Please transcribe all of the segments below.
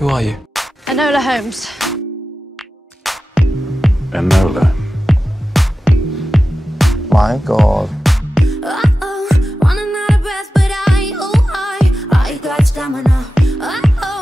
Who are you? Enola Holmes. Enola. My God.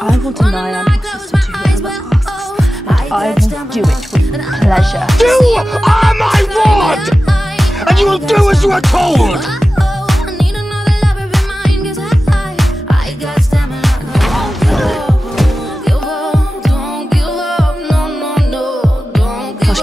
I want to lie and sister to whoever asks, and I will do it with pleasure. You are my ward! And you will do as you are told!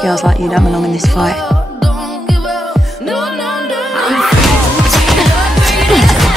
Girls like you don't belong in this fight.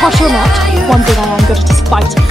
Posh or not, one thing I am good at is fighting.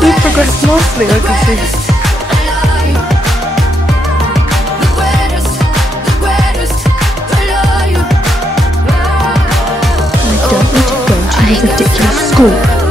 We've progressed nicely, I can see. I don't need to go to your ridiculous school.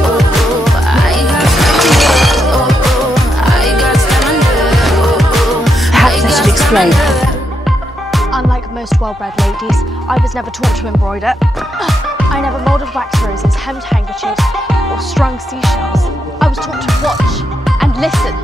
Perhaps I should explain. Unlike most well-bred ladies, I was never taught to embroider. I never moulded wax roses, hemmed handkerchiefs, or strung seashells. I was taught to watch and listen.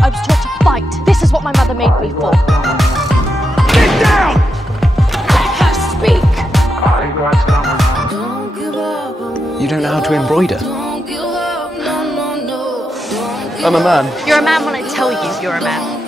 I was taught to fight. This is what my mother made me for. Get down! Let her speak! You don't know how to embroider. I'm a man. You're a man when I tell you you're a man.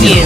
You.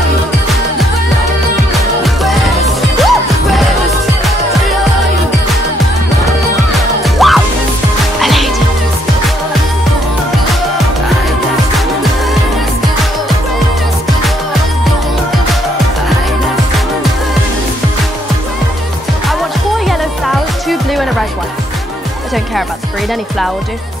I want four yellow flowers, two blue and a red one. I don't care about the breed, any flower will do.